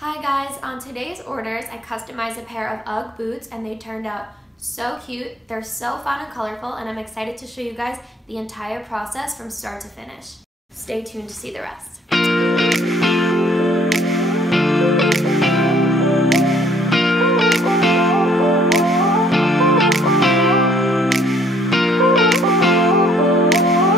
Hi guys, on today's orders, I customized a pair of UGG boots and they turned out so cute. They're so fun and colorful and I'm excited to show you guys the entire process from start to finish. Stay tuned to see the rest.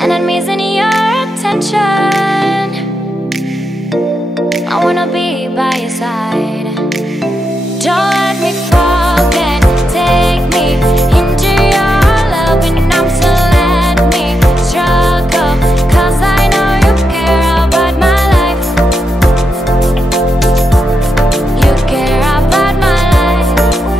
And I'm in your attention I wanna be by your side. Don't